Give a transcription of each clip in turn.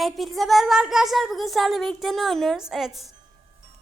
Hepinize merhaba arkadaşlar. Bugün sizlerle birlikte ne oynuyoruz? Evet.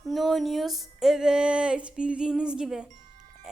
Ne oynuyoruz? Evet. Bildiğiniz gibi.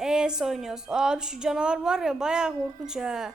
ES oynuyoruz. Abi şu canavar var ya bayağı korkunç ha.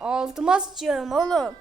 Altıma sıçıyorum oğlum.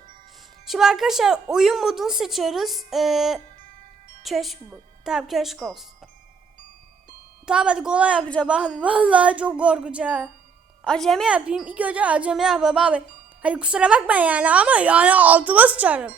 Şimdi arkadaşlar oyun modunu seçiyoruz. Ee, keşk bu. Tamam keşk olsun. Tamam hadi kolay yapacağım abi. Vallahi çok korkunç ha. Acemi yapayım. İlk önce acemi yapayım abi. Hadi kusura bakma yani ama yani altıma sıçarım.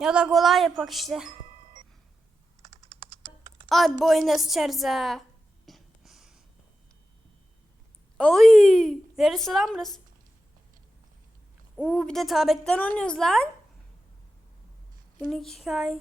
Ya da kolay yapak işte. Ay boyuna sıçarız ha. Oy, neresi lan burası? Oo bir de tabletten oynuyoruz lan. Günlük hikaye.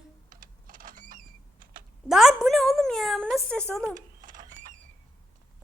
Lan bu ne oğlum ya? Bu nasıl ses oğlum?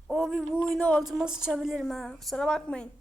O bir bu oyunu altıma sıçabilirim ha. Kusura bakmayın.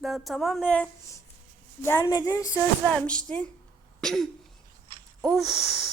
Ya tamam be. Gelmedi söz vermişti. Of.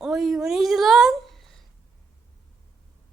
Ay o neydi lan?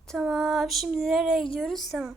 Tamam şimdi nereye gidiyoruz? Tamam.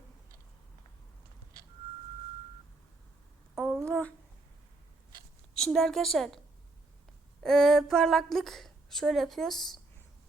Allah. Şimdi arkadaşlar e, parlaklık şöyle yapıyoruz.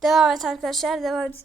Devam et arkadaşlar devam et.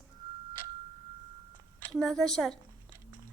Şimdi arkadaşlar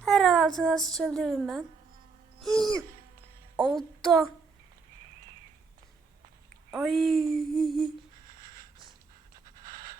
her an altına sıçabilirim ben. Altta. Ay.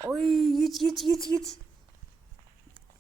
Ay git git git git.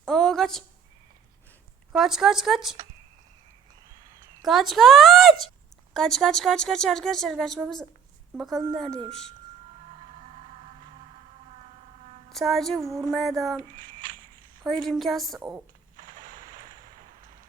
Aa kaç. Kaç kaç kaç. Kaç kaç. Kaç kaç kaç kaç arkadaşlar kaçmamız. Bakalım neredeymiş. Sadece vurmaya devam. Hayır imkansız.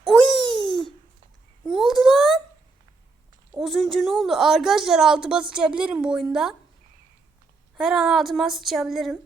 Oy! Ne oldu lan? Az önce ne oldu? Arkadaşlar altıma sıçabilirim bu oyunda. Her an altıma sıçabilirim.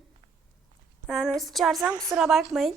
Yani sıçarsam kusura bakmayın.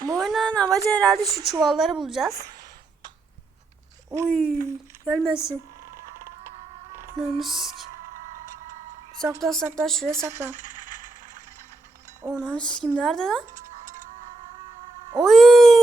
Bu oyunun amacı herhalde şu çuvalları bulacağız. Uy, gelmesin. Lan sik. Saklan saklan şuraya saklan. Onun kim nerede lan? Oy!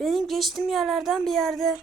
Benim geçtiğim yerlerden bir yerde.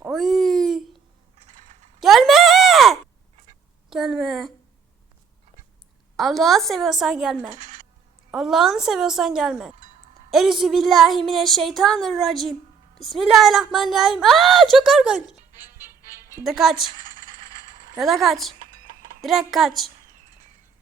Oy! Gelme! Gelme. Allah'ı seviyorsan gelme. Allah'ını seviyorsan gelme. Elüzü billahi mineşşeytanirracim. Bismillahirrahmanirrahim. Aa çok korkunç. Ya da kaç. Ya da kaç. Direkt kaç.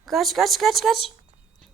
Kaç kaç kaç kaç.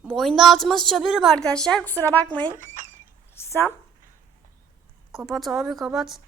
Bu oyunda altıma sıçabilirim arkadaşlar. Kusura bakmayın. Sam. Kapat abi kapat.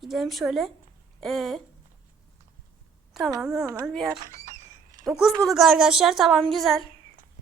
Gidelim şöyle. Ee, tamam normal bir yer. 9 bulduk arkadaşlar. Tamam güzel.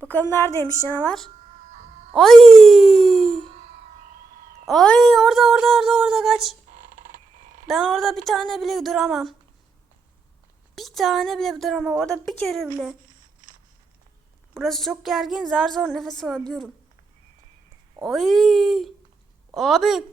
Bakalım neredeymiş canavar. Ay! Ay orada orada orada orada kaç. Ben orada bir tane bile duramam. Bir tane bile duramam. Orada bir kere bile. Burası çok gergin. Zar zor nefes alabiliyorum. Ay! Abi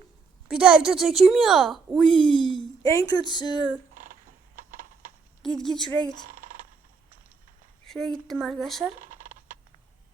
bir de evde tekim ya. Uy! En kötüsü. Git git şuraya git. Şuraya gittim arkadaşlar.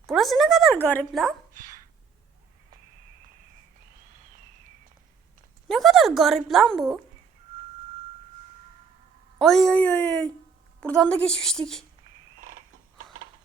Burası ne kadar garip lan. Ne kadar garip lan bu. Ay ay ay ay. Buradan da geçmiştik.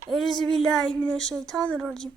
Erizi billahi mineşşeytanirracim.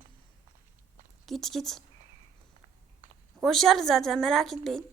Git git. Koşar zaten merak etmeyin.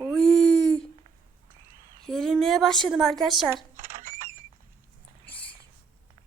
Oy. Gerilmeye başladım arkadaşlar.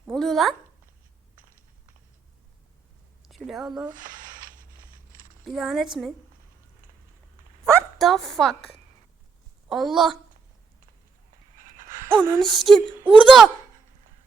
Ne oluyor lan? Şöyle Allah. Bir lanet mi? What the fuck? Allah. Ananı sikeyim. Orada.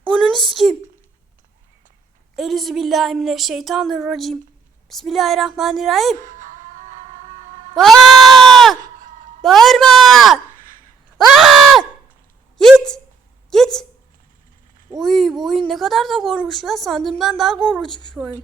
Ananı sikeyim. Elüzü billahi mineşşeytanirracim. Bismillahirrahmanirrahim. Aa! Bağırma! Aa! Git! Git! Oy bu oyun ne kadar da korkunç ya. Sandığımdan daha korkunçmuş bu oyun.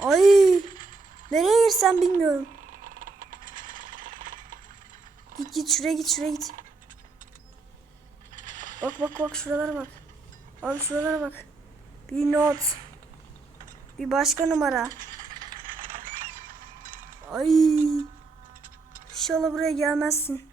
Ay! Nereye girsem bilmiyorum. Git git şuraya git şuraya git. Bak bak bak şuralara bak. Abi şuralara bak. Bir not. Bir başka numara. Ay. İnşallah buraya gelmezsin.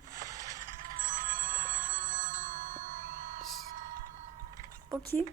Bakayım.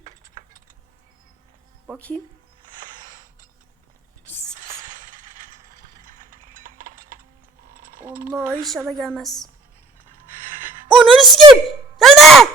Bakayım. Allah inşallah gelmez. Onu sikeyim. Gelme.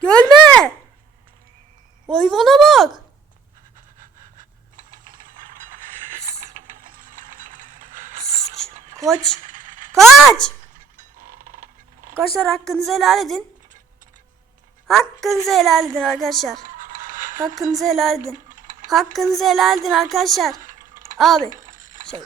Gelme. Hayvana bak. Kaç. Kaç. Arkadaşlar hakkınızı helal edin. Hakkınızı helal edin arkadaşlar. Hakkınızı helal edin. Hakkınızı helal edin arkadaşlar. Abi. Şey.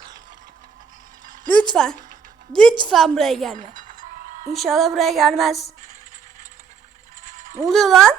Lütfen. Lütfen buraya gelme. İnşallah buraya gelmez. Ne oluyor lan?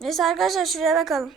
Neyse arkadaşlar şuraya bakalım.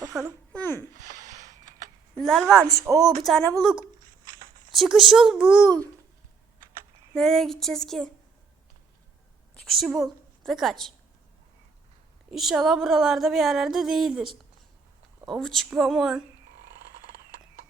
Bakalım. Hmm. Neler varmış? Oo bir tane bulduk. Çıkış yol bul. Nereye gideceğiz ki? Çıkışı bul. Ve kaç. İnşallah buralarda bir yerlerde değildir. Of çıkmam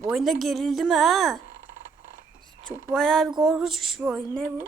Bu oyunda gerildim ha. Çok bayağı bir korkunçmuş bu oyun. Ne bu?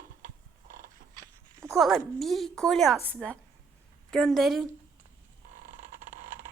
Bu kola bir kolye aslında. Gönderin.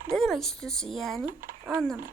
Ne demek istiyorsun yani? Anlamadım.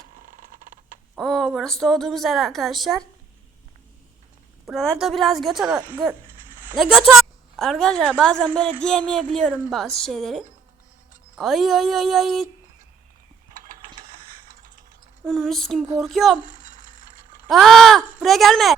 Oo burası doğduğumuz yer arkadaşlar. Buralarda biraz göt gö ne göt Arkadaşlar bazen böyle diyemeyebiliyorum bazı şeyleri. Ay ay ay ay. Onun kim korkuyorum. Aa buraya gelme.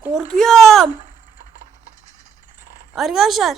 Korkuyorum. Arkadaşlar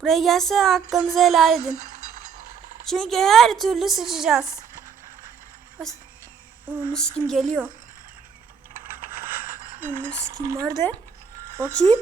buraya gelse hakkınızı helal edin. Çünkü her türlü sıçacağız. Onun kim geliyor. Onun kim nerede? Bakayım.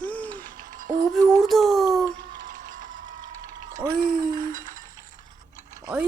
Abi orada. Ay. Ay.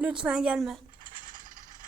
Lütfen gelme.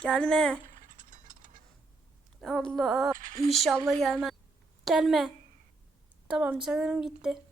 Gelme. Allah. İnşallah gelme. Gelme. Tamam sanırım gitti.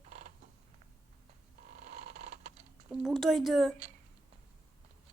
Buradaydı.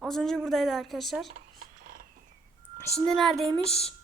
Az önce buradaydı arkadaşlar. Şimdi neredeymiş?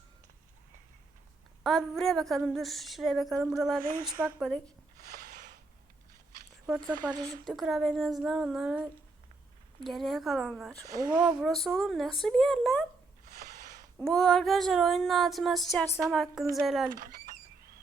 Abi buraya bakalım dur. Şuraya bakalım. Buralarda hiç bakmadık. Çikolata parçacıklı kurabiye en azından onlara geriye kalanlar. Oha burası oğlum nasıl bir yer lan? Bu arkadaşlar oyunun altıma sıçarsam hakkınızı helal.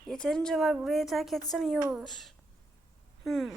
Yeterince var burayı terk etsem iyi olur. Hmm.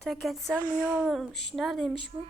Terk etsem iyi olurmuş. Neredeymiş bu?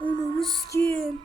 Onu kim?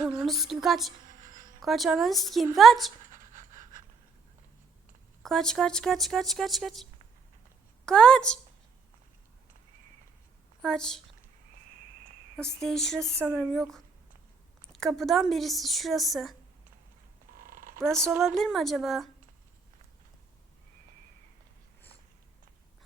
Onu kim kaç? Kaç ananı sikeyim kaç. Kaç kaç kaç kaç kaç kaç. Kaç. Kaç. Nasıl değil şurası sanırım yok. Kapıdan birisi şurası. Burası olabilir mi acaba?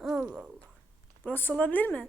Allah Allah. Burası olabilir mi?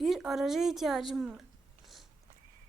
Bir araca ihtiyacım var.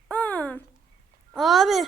Aa. Abi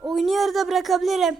oyunu yarıda bırakabilirim.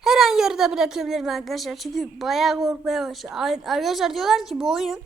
Her an yarıda bırakabilirim arkadaşlar. Çünkü bayağı korkmaya başladım. Arkadaşlar diyorlar ki bu oyun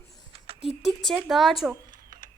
gittikçe daha çok.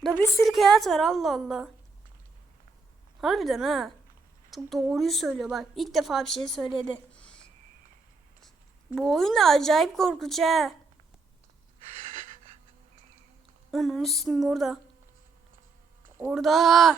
Da bir sürü kağıt var Allah Allah. Harbiden ha. Çok doğruyu söylüyor bak. ilk defa bir şey söyledi. Bu oyun da acayip korkunç ha. Onun üstüm orada. Orada.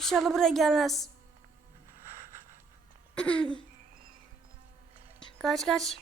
İnşallah buraya gelmez. kaç kaç.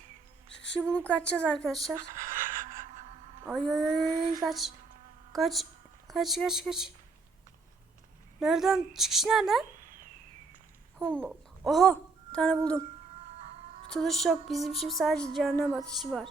Şu bulup kaçacağız arkadaşlar. Ay ay ay kaç. Kaç. Kaç kaç kaç. Nereden? Çıkış nereden? Allah Allah. Oha. Tane buldum. Tutuluş yok. Bizim için sadece cehennem ateşi var.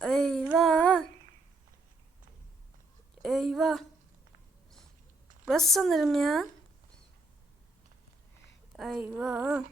Eyvah. Eyvah. Burası sanırım ya. Eyvah.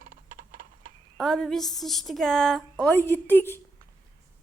Abi biz sıçtık ha. Ay gittik.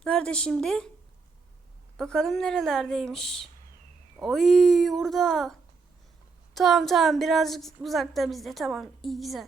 Nerede şimdi? Bakalım nerelerdeymiş. Ay orada. Tamam tamam birazcık uzakta bizde. Tamam iyi güzel.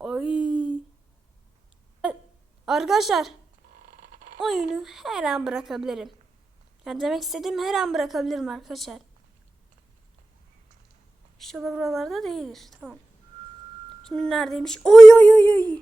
Ay. Arkadaşlar oyunu her an bırakabilirim. Ya demek istediğim her an bırakabilirim arkadaşlar. İnşallah buralarda değildir. Tamam. Şimdi neredeymiş? Oy oy oy oy.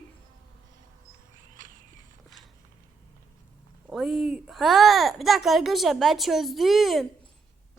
Oy. Ha, bir dakika arkadaşlar ben çözdüm.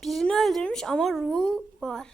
Birini öldürmüş ama ruhu var.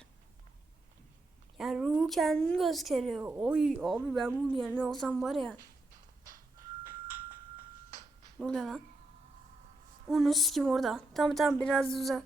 Yani ruhu kendini gösteriyor. Oy abi ben bunun yerine olsam var ya. Ne oluyor lan? Onu kim orada? Tamam tamam biraz uzak.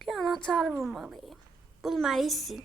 Bir anahtar bulmalıyım. Bulmalısın.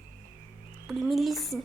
Bulmalısın.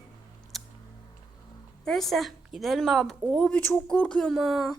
Neyse gidelim abi. Abi çok korkuyorum ha.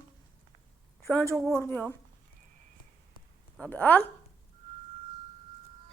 Şu an çok korkuyorum. Abi al.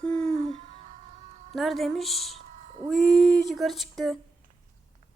Hmm. Neredeymiş? Uy yukarı çıktı.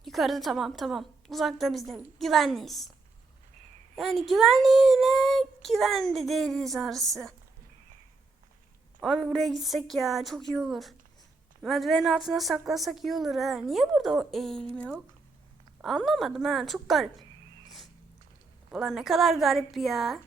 Yukarıda tamam tamam. Uzakta bizde. Güvenliyiz. Yani güvenliyle güvende değiliz arası. Abi buraya gitsek ya çok iyi olur. Merdivenin altına saklasak iyi olur ha. Niye burada o eğilim yok? Anlamadım ha. Çok garip. Valla ne kadar garip ya.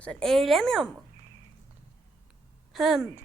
Sen eğilemiyor mu? Hem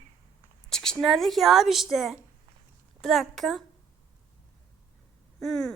çıkış nerede ki abi işte? Bir dakika. Hmm.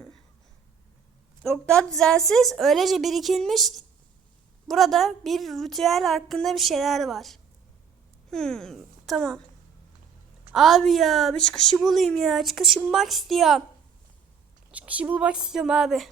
Doktor düzensiz öylece birikilmiş. Burada bir ritüel hakkında bir şeyler var. Hmm, tamam. Abi ya bir çıkışı bulayım ya. Çıkışı bulmak istiyorum. Çıkışı bulmak istiyorum abi.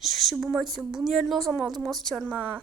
Çıkışı bulmak istiyorum. Bunun yerine olsam altıma sıçarım ha.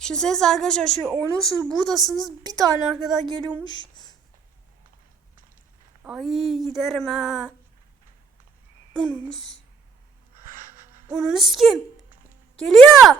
Şu ses arkadaşlar şu oynuyorsunuz buradasınız bir tane arkadan geliyormuş. Ay giderim ha. Onunuz. Onunuz kim? Geliyor.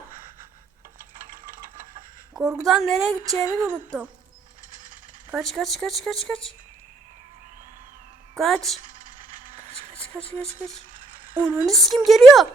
Korkudan nereye gideceğimi unuttum. Kaç kaç kaç kaç kaç. Kaç. Kaç kaç kaç kaç kaç. Onunuz kim geliyor?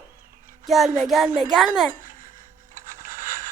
Gelme gelme gelme.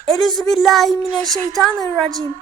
Elüzü billahi mineşşeytanirracim.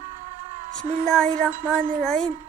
Bismillahirrahmanirrahim.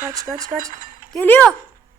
Kaç kaç kaç. Geliyor.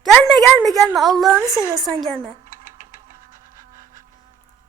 Gelme gelme gelme. Allah'ını seviyorsan gelme.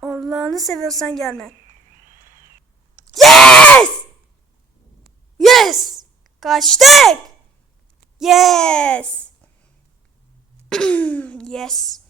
Allah'ını seviyorsan gelme. Yes! Yes! Kaçtık! Yes! yes!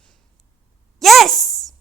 Yes!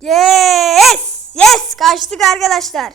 Yes! Yes! Kaçtık arkadaşlar.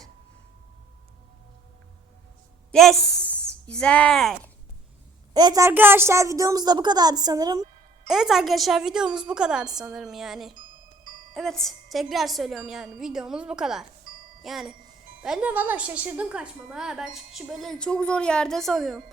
Yes! Güzel. Evet arkadaşlar videomuz da bu kadardı sanırım. Evet arkadaşlar videomuz bu kadardı sanırım yani. Evet tekrar söylüyorum yani videomuz bu kadar. Yani ben de valla şaşırdım kaçmama ha. Ben çıkışı böyle çok zor yerde sanıyorum.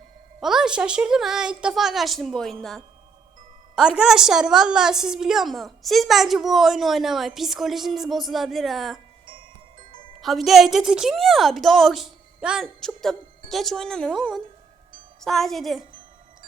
Valla şaşırdım ha ilk defa kaçtım bu oyundan. Arkadaşlar valla siz biliyor mu? Siz bence bu oyunu oynamayın. Psikolojiniz bozulabilir ha. Ha bir de evde tekim ya. Bir de o- yani çok da geç oynamıyorum ama saat 7.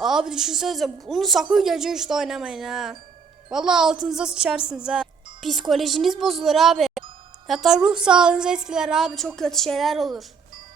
Abi düşünsenize bunu sakın gece 3'te oynamayın ha. Vallahi altınıza sıçarsınız ha. Psikolojiniz bozulur abi. Hatta ruh sağlığınızı etkiler abi çok kötü şeyler olur.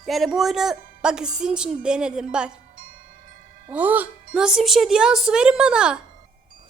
Yani bu oyunu bak sizin için denedim bak. Oh nasıl bir şeydi ya su verin bana.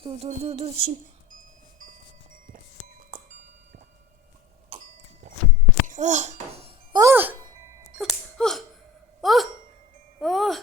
Dur dur dur dur şimdi. Oh oh oh oh oh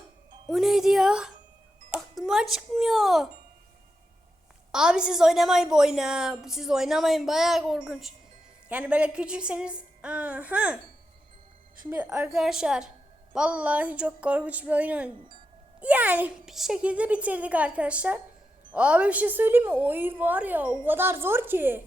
o neydi ya? Aklımdan çıkmıyor. Abi siz oynamayın bu oyunu. Siz oynamayın bayağı korkunç. Yani böyle küçükseniz aha. Şimdi arkadaşlar vallahi çok korkunç bir oyun. Yani bir şekilde bitirdik arkadaşlar. Abi bir şey söyleyeyim mi? Oyun var ya o kadar zor ki.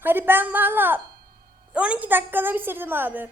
Hadi ben valla 12 dakikada bitirdim abi.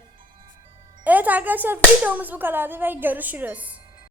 Evet arkadaşlar videomuz bu kadardı ve görüşürüz.